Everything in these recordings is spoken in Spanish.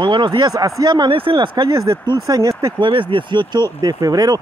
Muy buenos días. Así amanecen las calles de Tulsa en este jueves 18 de febrero.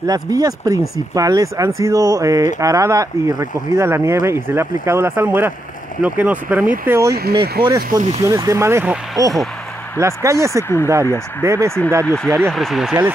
Las vías principales han sido eh, arada y recogida la nieve y se le ha aplicado la salmuera, lo que nos permite hoy mejores condiciones de manejo. Ojo, las calles secundarias de vecindarios y áreas residenciales,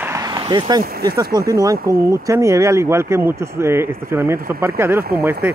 estas continúan con mucha nieve, al igual que muchos eh, estacionamientos o parqueaderos como este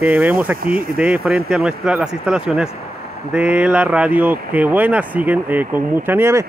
que vemos aquí de frente a nuestras las instalaciones de la radio que buenas siguen eh, con mucha nieve.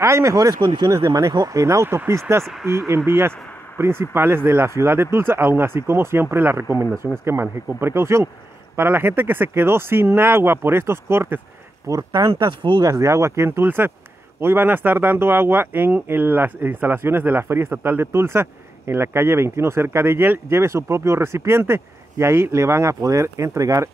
Hay mejores condiciones de manejo en autopistas y en vías principales de la ciudad de Tulsa, aún así como siempre la recomendación es que maneje con precaución. Para la gente que se quedó sin agua por estos cortes, por tantas fugas de agua aquí en Tulsa, hoy van a estar dando agua en, las instalaciones de la Feria Estatal de Tulsa, en la calle 21 cerca de Yel. Lleve su propio recipiente y ahí le van a poder entregar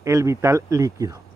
el vital líquido.